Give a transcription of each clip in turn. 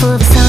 full of sun.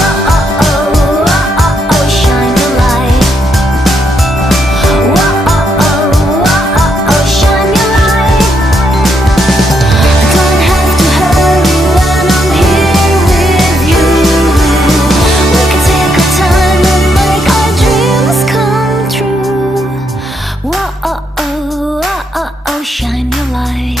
shine your light.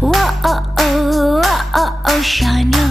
Whoa, oh, oh, whoa, oh, oh, shine your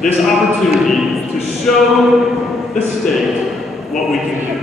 this opportunity to show the state what we can do.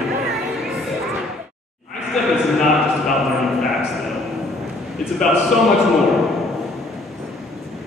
ISTEP is not just about learning facts, though. It's about so much more.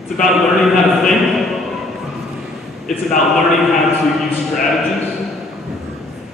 It's about learning how to think. It's about learning how to use strategies.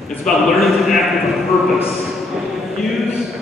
It's about learning to act with a purpose. Use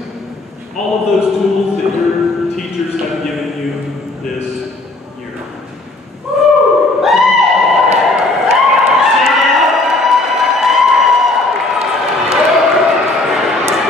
all of those tools that your teachers have given you this year.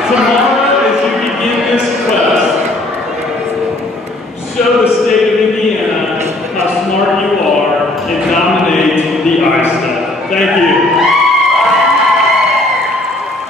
Tomorrow, as you begin this quest, show the state of Indiana how smart you are and dominate the. Thank you.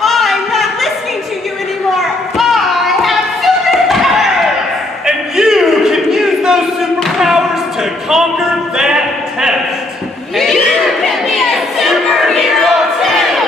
I'm not listening to you anymore. I have superpowers. And you can use those superpowers to conquer that test. You can be a superhero too.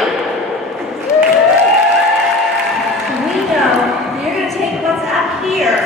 We know you're going to take what's up here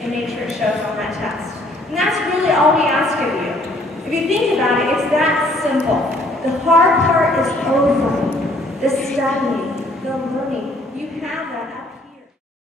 and make sure it shows on that test. And that's really all we ask you. If you think about it, it's that simple. The hard part is over. The studying, the learning, you have that